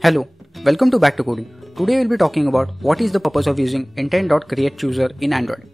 Hello, welcome to Back to Coding. Today we'll be talking about what is the purpose of using intent.createChooser in Android.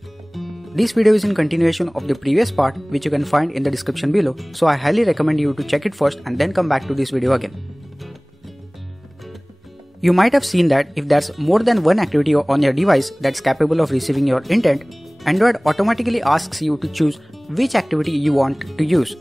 This video is in continuation of the previous part which you can find in the description below, so I highly recommend you to check it first and then come back to this video again. You might have seen that if there's more than one activity on your device that's capable of receiving your intent, Android automatically asks you to choose which activity you want to use.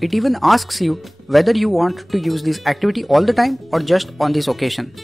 It even asks you whether you want to use this activity all the time or just on this occasion.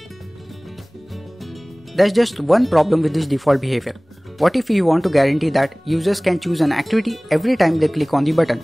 There's just one problem with this default behavior. What if you want to guarantee that users can choose an activity every time they click on the button?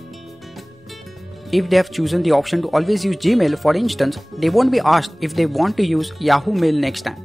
If they have chosen the option to always use Gmail for instance, they won't be asked if they want to use Yahoo Mail next time.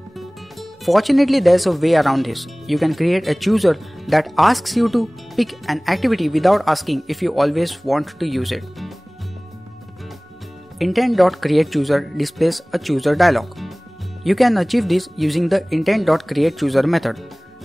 Fortunately, there's a way around this. You can create a chooser that asks you to pick an activity without asking if you always want to use it. Intent.createChooser displays a chooser dialog. You can achieve this using the intent.createChooser method.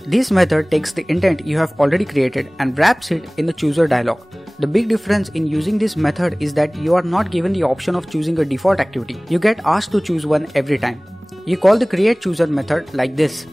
This method takes the intent you have already created and wraps it in the chooser dialog. The big difference in using this method is that you are not given the option of choosing a default activity. You get asked to choose one every time. You call the create chooser method like this.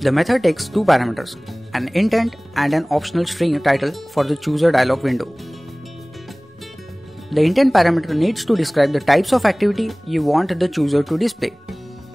The method takes two parameters, an intent and an optional string title for the chooser dialog window. The intent parameter needs to describe the types of activity you want the chooser to display.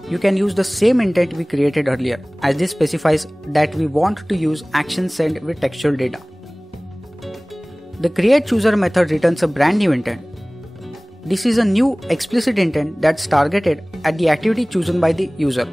You can use the same intent we created earlier as this specifies that we want to use action send with textual data. The create chooser method returns a brand new intent. This is a new explicit intent that's targeted at the activity chosen by the user.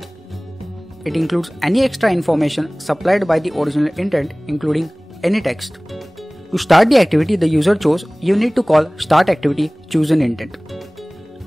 It includes any extra information supplied by the original intent, including any text. To start the activity the user chose, you need to call start activity chosen intent.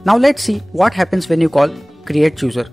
Now let's see what happens when you call create chooser.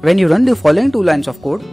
When you run the following two lines of code,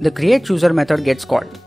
the create chooser method gets called.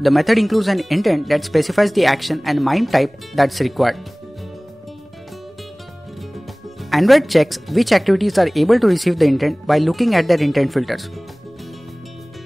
The method includes an intent that specifies the action and MIME type that's required. Android checks which activities are able to receive the intent by looking at their intent filters.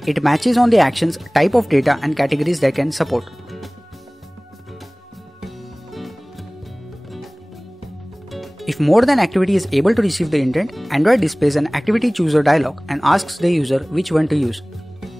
It matches on the actions, type of data and categories they can support. If more than activity is able to receive the intent, Android displays an activity chooser dialog and asks the user which one to use.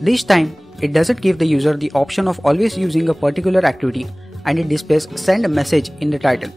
This time, it doesn't give the user the option of always using a particular activity and it displays send a message in the title.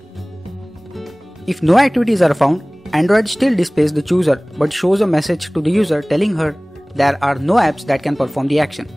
If no activities are found, Android still displays the chooser but shows a message to the user telling her there are no apps that can perform the action.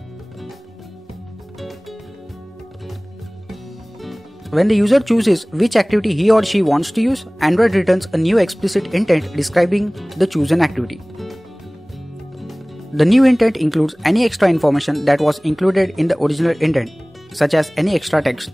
When the user chooses which activity he or she wants to use, Android returns a new explicit intent describing the chosen activity. The new intent includes any extra information that was included in the original intent, such as any extra text.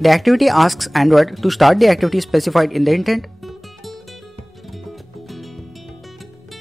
The activity asks Android to start the activity specified in the intent.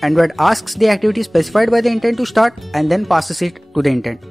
Android asks the activity specified by the intent to start and then passes it to the intent.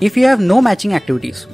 If you have no matching activities,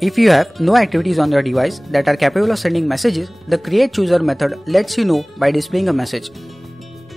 if you have no activities on your device that are capable of sending messages, the create chooser method lets you know by displaying a message.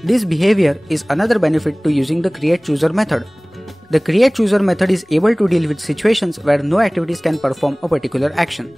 This behavior is another benefit to using the create chooser method. The create chooser method is able to deal with situations where no activities can perform a particular action.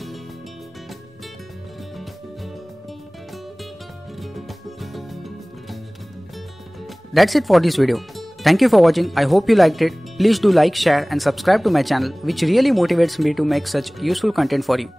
That's it for this video. Thank you for watching. I hope you liked it. Please do like, share and subscribe to my channel which really motivates me to make such useful content for you.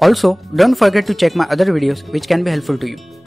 Also, don't forget to check my other videos which can be helpful to you.